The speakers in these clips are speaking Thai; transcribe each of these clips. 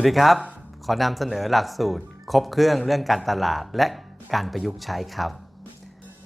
วัสดีครับ ขอนำเสนอหลักสูตร ครบเครื่องเรื่องการตลาดและการประยุกต์ใช้ครับ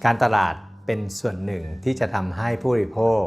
การตลาดเป็นส่วนหนึ่งที่จะทำให้ผู้บริโภค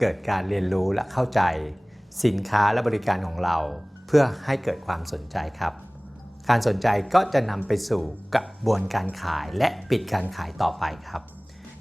เกิดการเรียนรู้และเข้าใจ สินค้าและบริการของเรา เพื่อให้เกิดความสนใจครับ การสนใจก็จะนำไปสู่กระบวนการขายและปิดการขายต่อไปครับ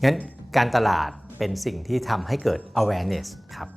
งั้นการตลาดเป็นสิ่งที่ทำให้เกิด awareness ครับ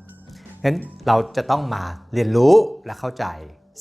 งั้นเราจะต้องมาเรียนรู้และเข้าใจ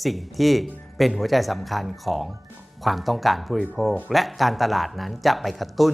สิ่งที่เป็นหัวใจสำคัญของความต้องการผู้บริโภค และการตลาดนั้นจะไปกระตุ้น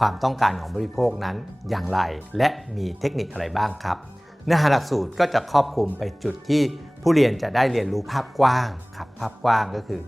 ความต้องการของผู้บริโภคนั้นอย่างไร และมีเทคนิคอะไรบ้างครับ เนื้อหาหลักสูตรก็จะครอบคลุมไปจุดที่ผู้เรียนจะได้เรียนรู้ภาพกว้างครับภาพกว้างก็คือ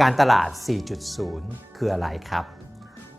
การตลาด 4.0 คืออะไรครับ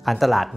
การตลาด 1.0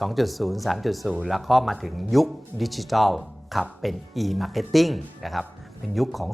2.0 3.0 แล้วก็มาถึงยุคดิจิทัลครับเป็น e-marketing นะครับ เป็นยุคของ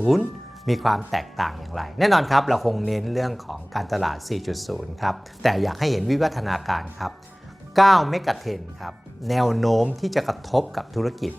4.0 มีความแตกต่างอย่างไร แน่นอนครับเราคงเน้นเรื่องของการตลาด 4.0 ครับ แต่อยากให้เห็นวิวัฒนาการครับ9เมกะเทนครับ แนวโน้มที่จะกระทบกับธุรกิจ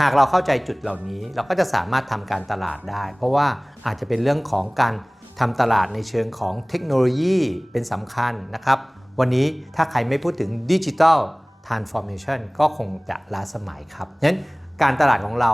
หากเราเข้าใจจุดเหล่านี้ เราก็จะสามารถทำการตลาดได้ เพราะว่าอาจจะเป็นเรื่องของการทำตลาดในเชิงของเทคโนโลยีเป็นสำคัญนะครับ วันนี้ถ้าใครไม่พูดถึงดิจิทัลทรานส์ฟอร์เมชันก็คงจะล้าสมัยครับงั้นการตลาดของเรา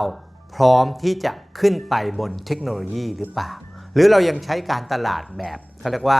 พร้อมที่จะขึ้นไปบนเทคโนโลยีหรือเปล่า หรือเรายังใช้การตลาดแบบเขาเรียกว่า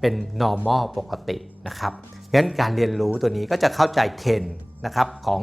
เป็น normal ปกตินะครับงั้นการเรียนรู้ตัวนี้ก็จะเข้าใจเทรนนะครับของ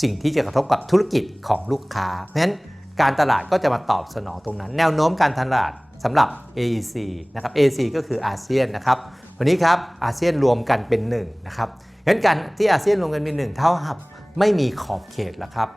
สิ่งที่จะกระทบกับธุรกิจของลูกค้าเพราะฉะนั้นการตลาดก็จะมาตอบสนองตรงนั้น แนวโน้มการตลาดสำหรับ AEC นะครับ AEC ก็คืออาเซียนนะครับ วันนี้ครับอาเซียนรวมกันเป็นหนึ่งนะครับงั้นการที่อาเซียนรวมกันเป็นหนึ่งเท่ากับไม่มีขอบเขตแล้วครับ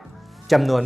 จำนวน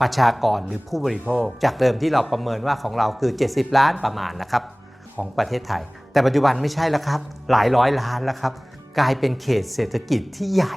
ประชากรหรือผู้บริโภค จากเดิมที่เราประเมินว่าของเราคือ 70 ล้านประมาณนะครับของประเทศไทย แต่ปัจจุบันไม่ใช่แล้วครับ หลายร้อยล้านแล้วครับ กลายเป็นเขตเศรษฐกิจที่ใหญ่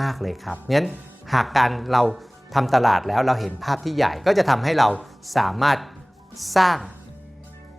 มาก ๆ เลยครับงั้นหากการเราทำตลาดแล้วเราเห็นภาพที่ใหญ่ก็จะทำให้เราสามารถสร้าง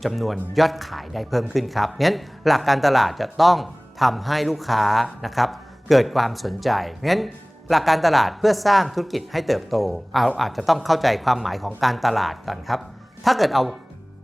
จำนวนยอดขายได้เพิ่มขึ้นครับงั้นหลักการตลาดจะต้องทำให้ลูกค้านะครับเกิดความสนใจงั้น หลักการตลาดเพื่อสร้างธุรกิจให้เติบโต เอาอาจจะต้องเข้าใจความหมายของการตลาดก่อนครับ ถ้าเกิดเอา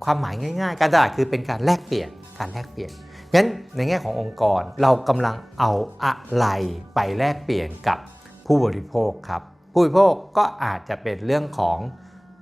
ความหมายง่าย ๆ การตลาดคือเป็นการแลกเปลี่ยน การแลกเปลี่ยน งั้นในแง่ขององค์กรเรากำลังเอาอะไรไปแลกเปลี่ยนกับผู้บริโภคครับ ผู้บริโภคก็อาจจะเป็นเรื่องของ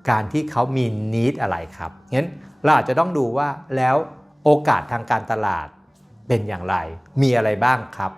การที่เขามีนิดอะไรครับ งั้นเราอาจจะต้องดูว่าแล้วโอกาสทางการตลาดเป็นอย่างไร มีอะไรบ้างครับ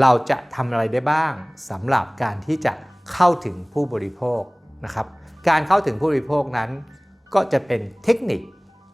เราจะทำอะไรได้บ้างสำหรับการที่จะเข้าถึงผู้บริโภคนะครับ การเข้าถึงผู้บริโภคนั้นก็จะเป็นเทคนิค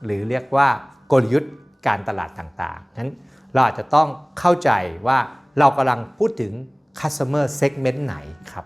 หรือเรียกว่ากลยุทธ์การตลาดต่างๆนั้นเราอาจจะต้องเข้าใจว่าเรากำลังพูดถึง customer segment ไหนครับ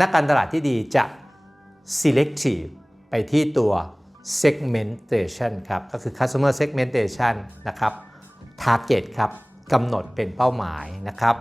นักการตลาดที่ดีจะ selective ไปที่ตัว segmentation ครับ ก็คือ customer segmentation นะครับ target ครับกำหนดเป็นเป้าหมายนะครับ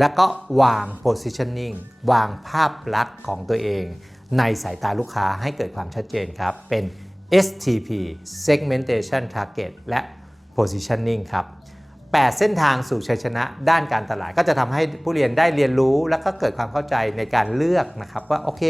แล้วก็วาง positioning วางภาพลักษณ์ของตัวเอง ในสายตาลูกค้าให้เกิดความชัดเจนครับ เป็น STP segmentation target และ positioning ครับ 8 เส้นทางสู่ชัยชนะด้านการตลาด ก็จะทำให้ผู้เรียนได้เรียนรู้แล้วก็เกิดความเข้าใจในการเลือกนะครับว่าโอเค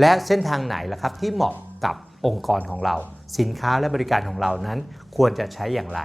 และเส้นทางไหนล่ะครับที่เหมาะกับองค์กรของเรา สินค้าและบริการของเรานั้นควรจะใช้อย่างไร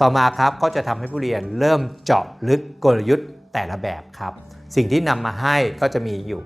ต่อมาครับก็จะทำให้ผู้เรียนเริ่มเจาะลึกกลยุทธ์ แต่ละแบบครับ สิ่งที่นำมาให้ก็จะมีอยู่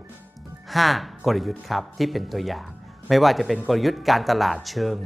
5 กลยุทธ์ครับที่เป็นตัวอย่าง ไม่ว่าจะเป็นกลยุทธ์การตลาดเชิง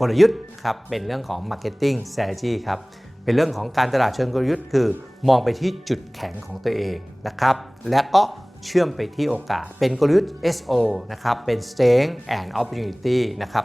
กลยุทธ์ครับเป็นเรื่องของ Marketing Strategy ครับเป็นเรื่องของการตลาดเชิงกลยุทธ์คือมองไปที่จุดแข็งของตัวเองนะครับและก็เชื่อมไปที่โอกาส เป็นกลยุทธ์ SO นะครับเป็น Strength and Opportunity นะครับ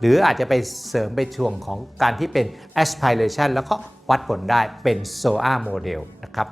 หรืออาจจะไปเสริมไปช่วงของการที่เป็น aspiration แล้วก็วัดผลได้เป็น SOA Model นะครับ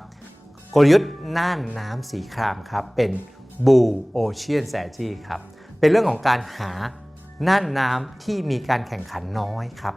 กลยุทธ์น่านน้ำสีครามครับเป็น Blue Ocean Strategy ครับเป็นเรื่องของการหาน่านน้ำที่มีการแข่งขันน้อยครับ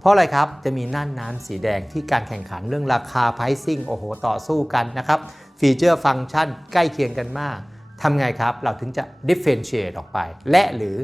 เพราะอะไรครับจะมีน่านน้ำสีแดงที่การแข่งขันเรื่องราคา pricing โอ้โหต่อสู้กันนะครับฟีเจอร์ฟังก์ชันใกล้เคียงกันมากทำไงครับ เราถึงจะ differentiate ออกไป และหรือ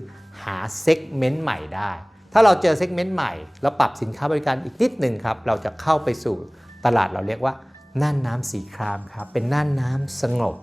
หา segment ใหม่ได้ ถ้าเราเจอ segment ใหม่แล้วปรับสินค้าบริการอีกนิดหนึ่งครับ เราจะเข้าไปสู่ตลาดเราเรียกว่า น่านน้ำสีครามครับ เป็นน่านน้ำสงบ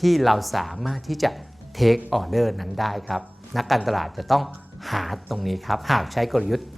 ที่เราสามารถที่จะ take order นั้นได้ครับ นักการตลาดจะต้องหาตรงนี้ครับ หากใช้กลยุทธ์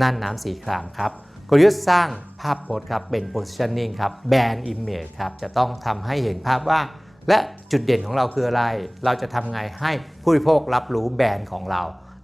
น่านน้ำสีครามครับ กลยุทธ์สร้างภาพโพสครับ เป็น positioning ครับ brand image ครับ จะต้องทำให้เห็นภาพว่า และจุดเด่นของเราคืออะไร เราจะทำไงให้ผู้บริโภครับรู้แบรนด์ของเรา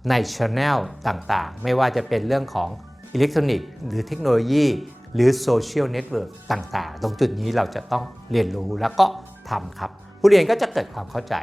ในช anel ต่างๆ ไม่ว่าจะเป็นเรื่องของอิเล็กทรอนิกส์หรือเทคโนโลยี หรือโซเชียลเน็ตเวิร์กต่างๆ ตรงจุดนี้เราจะต้องเรียนรู้แล้วก็ทำครับ ผู้เรียนก็จะเกิดความเข้าใจ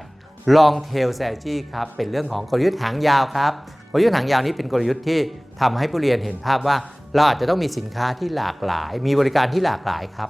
long tail strategy ครับเป็นเรื่องของกลยุทธ์หางยาวครับกลยุทธ์หางยาวนี้เป็นกลยุทธ์ที่ทำให้ผู้เรียนเห็นภาพว่าเราอาจจะต้องมีสินค้าที่หลากหลาย มีบริการที่หลากหลายครับ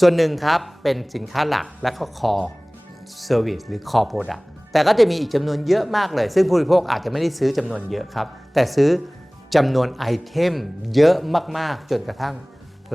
ส่วนหนึ่งครับเป็นสินค้าหลักและก็ core service หรือ core product แต่ก็จะมีอีกจำนวนเยอะมากเลย ซึ่งผู้บริโภคอาจจะไม่ได้ซื้อจำนวนเยอะครับ แต่ซื้อจำนวนไอเทมเยอะมากๆ จนกระทั่ง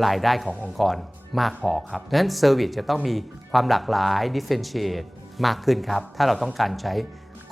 รายได้ขององค์กรมากพอครับดังนั้นเซอร์วิสจะต้องมีความหลากหลาย differentiate มากขึ้นครับ ถ้าเราต้องการใช้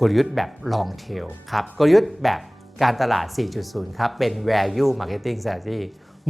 กลยุทธ์แบบ long tail ครับ กลยุทธ์แบบการตลาด 4.0 ครับ เป็น value marketing strategy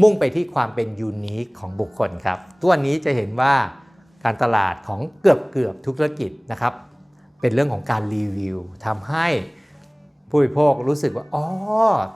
มุ่งไปที่ความเป็นยูนิคของบุคคลครับ ตัวนี้จะเห็นว่าการตลาดของเกือบเกือบทุกธุรกิจนะครับ เป็นเรื่องของการรีวิวทำให้ผู้บริโภครู้สึกว่า อ๋อ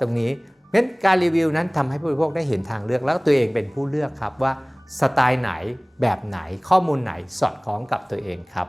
ตรงนี้ เพราะฉะนั้นการรีวิวนั้นทำให้ผู้บริโภคได้เห็นทางเลือก แล้วตัวเองเป็นผู้เลือกครับว่าสไตล์ไหนแบบไหนข้อมูลไหนสอดคล้องกับตัวเองครับ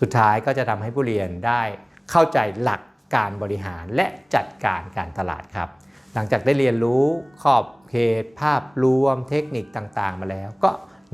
สุดท้ายก็จะทำให้ผู้เรียนได้เข้าใจหลักการบริหารและจัดการการตลาดครับ หลังจากได้เรียนรู้ขอบเขตภาพรวมเทคนิคต่างๆ มาแล้ว ก็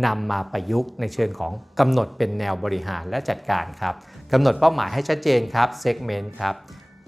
นำมาประยุกต์ในเชิงของกำหนดเป็นแนวบริหารและจัดการครับกำหนดเป้าหมายให้ชัดเจนครับเซกเมนต์ครับ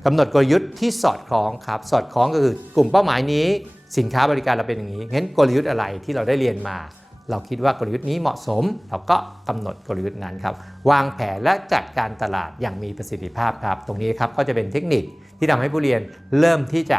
กำหนดกลยุทธ์ที่สอดคล้องครับ สอดคล้องก็คือกลุ่มเป้าหมายนี้ สินค้าบริการเราเป็นอย่างนี้งั้นกลยุทธ์อะไรที่เราได้เรียนมา เราคิดว่ากลยุทธ์นี้เหมาะสม เราก็กำหนดกลยุทธ์นั้นครับ วางแผนและจัดการตลาดอย่างมีประสิทธิภาพครับ ตรงนี้ครับก็จะเป็นเทคนิคที่ทำให้ผู้เรียนเริ่มที่จะ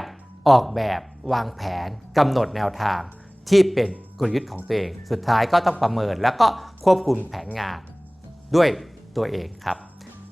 ออกแบบวางแผนกำหนดแนวทาง ที่เป็นกลยุทธ์ของตัวเอง สุดท้ายก็ต้องประเมินแล้วก็ควบคุมแผนงานด้วยตัวเองครับ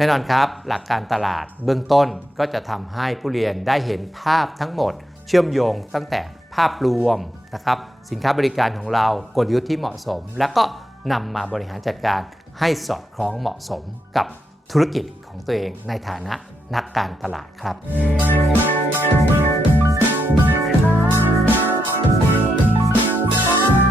แน่นอนครับ หลักการตลาดเบื้องต้นก็จะทำให้ผู้เรียนได้เห็นภาพทั้งหมด เชื่อมโยงตั้งแต่ภาพรวมนะครับสินค้าบริการของเรากลยุทธ์ที่เหมาะสม แล้วก็นำมาบริหารจัดการให้สอดคล้องเหมาะสมกับธุรกิจของตัวเองในฐานะนักการตลาดครับ